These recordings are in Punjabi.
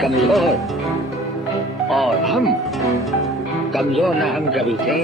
कमजोर और हम कमजोर न हम कभी थे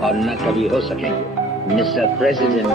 और न कभी हो सकेंगे मिस्टर प्रेसिडेंट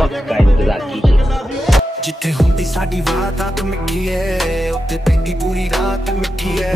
वक्त का इंतजार कीजिए ਜਿੱਥੇ ਹੁੰਦੀ ਸਾਡੀ ਬਾਤ ਮਿੱਠੀ ਏ ਉੱਥੇ ਪੈਂਦੀ ਪੂਰੀ ਰਾਤ ਮਿੱਠੀ ਏ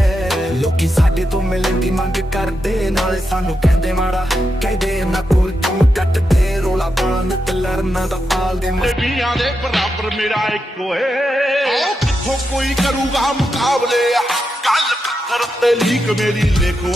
ਲੋਕੀ ਸਾਡੇ ਤੋਂ ਮਿਲਣ ਦੀ ਮੰਗ ਕਰਦੇ ਨਾਲੇ ਸਾਨੂੰ ਕਹਿੰਦੇ ਮਾੜਾ ਕਹਿੰਦੇ ਨਾ ਕੋਲ ਕੰਮ ਕੱਟਦੇ ਰੋਲਾ ਪਾਣ ਤੇ ਲੜਨਾ ਦਾ ਪਾਲ ਦੇ ਤੇ ਵੀਆਂ ਦੇ ਬਰਾਬਰ ਮੇਰਾ ਇੱਕੋ ਏ ਆਓ ਕੋਈ ਕਰੂਗਾ ਮੁਕਾਬਲੇ। ਕੱਲ ਪੱਥਰ ਤੇ ਲੀਕ ਮੇਰੀ ਲਿਖੋ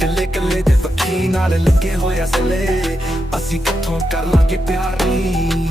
ਕੱਲੇ ਕੱਲੇ ਦੇ ਪੱਖੀ ਨਾਲ ਲੱਗੇ ਹੋਏ ਅਸਲੇ ਅਸੀਂ ਕਿੱਥੋਂ ਕਰ ਲਾਂਗੇ ਪਿਆਰ? ਨੀ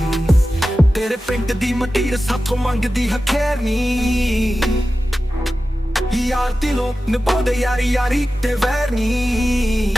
ਤੇਰੇ ਪਿੰਡ ਦੀ ਮਟੀਰ ਸਾਥੋਂ ਮੰਗਦੀ ਹਖੇਰਨੀ। ਯਾਰ ਦਿਲੋਂ ਨਿਭਾਉਂਦੇ ਯਾਰੀ ਯਾਰੀ ਤੇ ਵੈਰ ਨੀ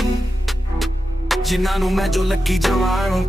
ਜਿਨ੍ਹਾਂ ਨੂੰ ਮੈਂ ਜੋ ਲੱਗੀ ਜਵਾਨ ਨੂੰ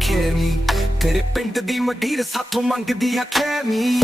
ਤੇਰੇ ਪਿੰਡ ਦੀ ਮਟੀਰ ਸਾਥੋਂ ਮੰਗਦੀ ਹਖੇਰਨੀ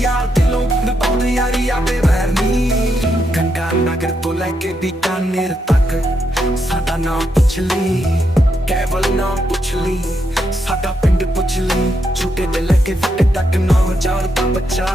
ਯਾਰ ਦਿਲੋਂ ਨਿਭਾਉਂਦੇ ਯਾਰੀ ਯਾਰੀ ਵੈਰ ਨੀ ਗੰਗਾ ਨਗਰ ਤੋਂ ਲੈ ਕੇ ਬੀਕਾਨੇਰ ਤੱਕ ਸਾਡਾ ਨਾਮ ਪੁੱਛ ਲਈ, ਕੇਵਲ ਨਾਮ ਪੁੱਛ ਲਈ, ਸਾਡਾ ਪਿੰਡ ਪੁੱਛ ਲਈ। ਛੁੱਟੇ ਦੇ ਲੈ ਕੇ ਫਿੱਟ ਤੱਕ ਨਾ ਹਜ਼ਾਰ ਦਾ ਬੱਚਾ,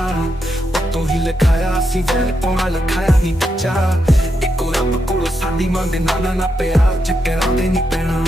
ਉਤੋਂ ਹੀ ਲਿਖਾਇਆ ਸੀ ਵੈਲ ਪਾਉਣਾ ਲਿਖਾਇਆ ਨਹੀਂ ਬੱਚਾ। ਇੱਕੋ ਰੱਬ ਕੋਲ ਸਾਡੀ ਨਾ ਨਾ ਨਾ ਪਿਆ ਚੱਕਰਾਂ ਤੇ ਨਹੀਂ ਪੈਣਾ।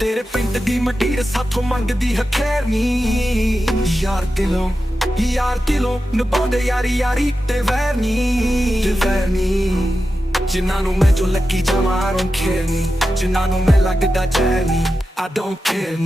ਤੇਰੇ ਪਿੰਡ ਦੀ ਮਟੀਰ ਸਾਥੋਂ ਮੰਗਦੀ ਹਖੇਰਨੀ ਯਾਰ ਦਿਲੋਂ ਯਾਰ ਦਿਲੋਂ ਨਿਭਾਉਂਦੇ ਯਾਰੀ ਯਾਰੀ ਤੇ ਵੈਰ ਨੀ। ਤੇ ਵੈਰ ਨੀ। ਜਿਨ੍ਹਾਂ ਨੂੰ ਮੈਂ ਜੋ ਲੱਗੀ ਜਮਾਂ don't care ਨੀ। ਜਿਨ੍ਹਾਂ ਨੂੰ ਮੈਂ ਲੱਗਦਾ ਜ਼ਹਿਰ ਨੀ, I don't care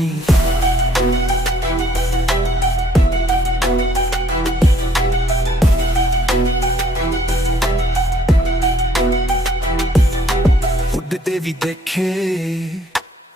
ਵੀ ਦੇਖੇ,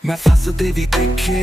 ਮੈਂ ਫਸਦੇ ਵੀ ਦੇਖੇ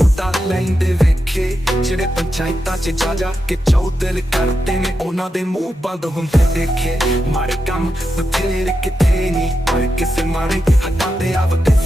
ਉਤਾਰ ਲੈਂਦੇ ਵੇਖੇ, ਜਿਹੜੇ ਪੰਚਾਇਤਾਂ 'ਚ ਜਾ ਜਾ ਕੇ ਚੌਧਰ ਕਰਦੇ ਨੇ, ਉਹਨਾਂ ਦੇ ਮੂੰਹ ਬੰਦ ਹੁੰਦੇ ਦੇਖੇ। ਮਾੜੇ ਕੰਮ ਬਥੇਰੇ ਕਿਤੇ ਨਹੀਂ, ਪਰ ਕਿਸੇ ਮਾਰੇ ਹੱਥਾਂ ਤੇ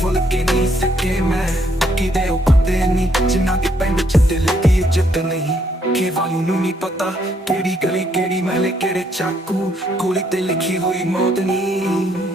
ਫੁੱਲ ਕੇ ਨਹੀਂ ਸਕੇ ਮੈਂ। ਕਿਦੇ ਉਪਦੇ ਨਹੀਂ, ਜਿਨ੍ਹਾਂ ਦੇ ਪਿੰਡ 'ਚ ਦਿਲ ਦੀ ਇੱਜ਼ਤ ਨਹੀਂ। ਕਿ ਵਾਲੂ ਨੂੰ ਨਹੀਂ ਪਤਾ ਕਿਹੜੀ ਗਲੀ, ਕਿਹੜੀ ਮਹਲੇ, ਕਿਹੜੇ ਚਾਕੂ, ਗੋਲੀ ਤੇ ਲਿਖੀ ਹੋਈ ਮੌਤ ਨਹੀਂ।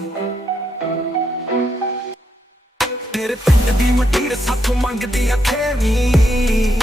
ਤੇਰੇ ਪਿੰਡ ਦੀ ਮਟੀਰ ਸਾਥੋਂ ਮੰਗਦੀ ਅਖੇਰੀ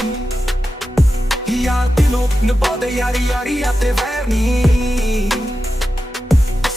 ਯਾਰ ਦਿਲੋਂ ਨਿਭਾਉਂਦੇ ਯਾਰੀ ਯਾਰੀ ਆ ਤੇ ਵੈਰਨੀ।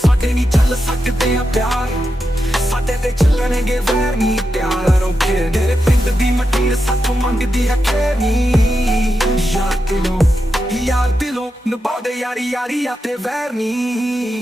ਸਾਡੇ ਨਹੀਂ ਚੱਲ ਸਕਦੇ ਆ ਪਿਆਰ। ਸਾਡੇ ਤੇ ਚੱਲਣਗੇ ਵੈਰਨੀ। ਪਿਆਰ ਰੋਕੇ ਤੇਰੇ ਪਿੰਡ ਦੀ ਮਟੀਰ ਸਾਥੋਂ ਮੰਗਦੀ ਅਖੇਰੀ ਯਾਰ ਦਿਲੋਂ ਯਾਰ ਦਿਲੋਂ ਨਿਭਾਉਂਦੇ ਯਾਰੀ ਯਾਰੀ ਆ ਤੇ ਵੈਰਨੀ।